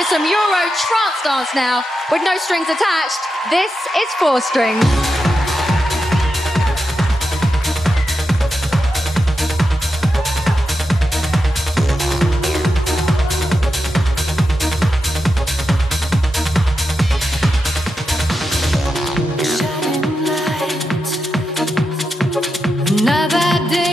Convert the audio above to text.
for some Euro trance dance now with no strings attached. This is Four Strings.